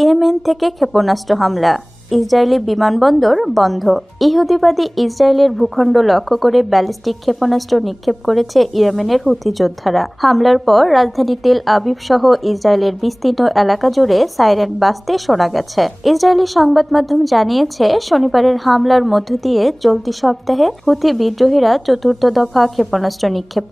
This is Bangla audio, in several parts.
ইয়েমেন থেকে ক্ষেপণাস্ত্র হামলা। ইসরায়েলি বিমানবন্দর বন্ধ। ইহুদিবাদী ইসরায়েলের ভূখণ্ড লক্ষ্য করে ব্যালিস্টিক ক্ষেপণাস্ত্র নিক্ষেপ করেছে ইয়েমেনের হুথি যোদ্ধারা। হামলার পর রাজধানী তেল আবিব সহ ইসরায়েলের বিস্তীর্ণ এলাকা জুড়ে সাইরেন বাজতে শোনা গেছে। ইসরায়েলি সংবাদ মাধ্যম জানিয়েছে, শনিবারের হামলার মধ্য দিয়ে চলতি সপ্তাহে হুথি বিদ্রোহীরা চতুর্থ দফা ক্ষেপণাস্ত্র নিক্ষেপ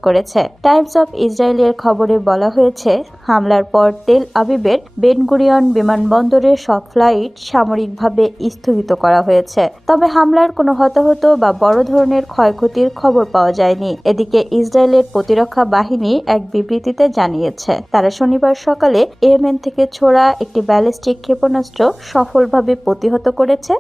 করেছে। টাইমস অফ ইসরায়েলের খবরে বলা হয়েছে, হামলার পর তেল আবিবের বেনগুরিয়ন বিমানবন্দরের সব ফ্লাইট সামরিকভাবে স্থগিত করা হয়েছে। তবে হামলার কোনো হতাহত বা বড় ধরনের ক্ষয়ক্ষতির খবর পাওয়া যায়নি। এদিকে ইসরায়েলের প্রতিরক্ষা বাহিনী এক বিবৃতিতে জানিয়েছে, তারা শনিবার সকালে ইয়েমেন থেকে ছোড়া একটি ব্যালিস্টিক ক্ষেপণাস্ত্র সফলভাবে প্রতিহত করেছে,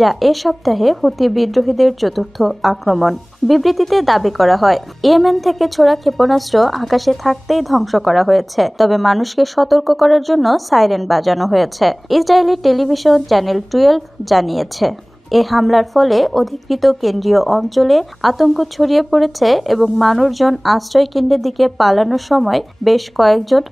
যা এ সপ্তাহে হুতি বিদ্রোহীদের চতুর্থ আক্রমণ। বিবৃতিতে দাবি করা হয়, ইয়েমেন থেকে ছোড়া ক্ষেপণাস্ত্র আকাশে থাকতেই ধ্বংস করা হয়েছে। তবে মানুষকে সতর্ক করার জন্য সাইরেন বাজানো হয়েছে। ইসরায়েলি টেলিভিশন চ্যানেল টুয়েলভ জানিয়েছে। এ হামলার ফলে অধিকৃত কেন্দ্রীয় অঞ্চলে আতঙ্ক ছড়িয়ে পড়েছে এবং মানুষজন আশ্রয় কেন্দ্রের দিকে পালানোর সময় বেশ কয়েকজন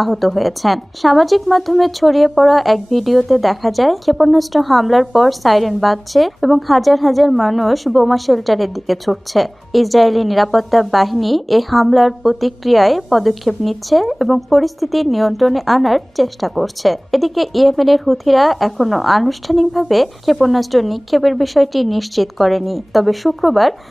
আহত হয়েছেন। সামাজিক মাধ্যমে ছড়িয়ে পড়া এক ভিডিওতে দেখা যায়, ক্ষেপণাস্ত্র হামলার পর সাইরেন বাজছে এবং হাজার হাজার মানুষ বোমা শেল্টারের দিকে ছুটছে। ইসরায়েলি নিরাপত্তা বাহিনী এই হামলার প্রতিক্রিয়ায় পদক্ষেপ নিচ্ছে এবং পরিস্থিতি নিয়ন্ত্রণে আনার চেষ্টা করছে। এদিকে ইয়েমেনের হুথিরা এখনও আনুষ্ঠানিকভাবে ক্ষেপণাস্ত্র নিক্ষেপের বিষয়টি নিশ্চিত করেনি। তবে শুক্রবার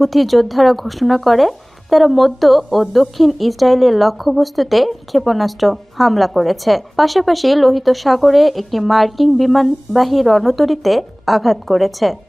হুথি যোদ্ধারা ঘোষণা করে, তারা মধ্য ও দক্ষিণ ইসরায়েলের লক্ষ্যবস্তুতে ক্ষেপণাস্ত্র হামলা করেছে। পাশাপাশি লোহিত সাগরে একটি মার্কিন বিমানবাহী রণতরিতে আঘাত করেছে।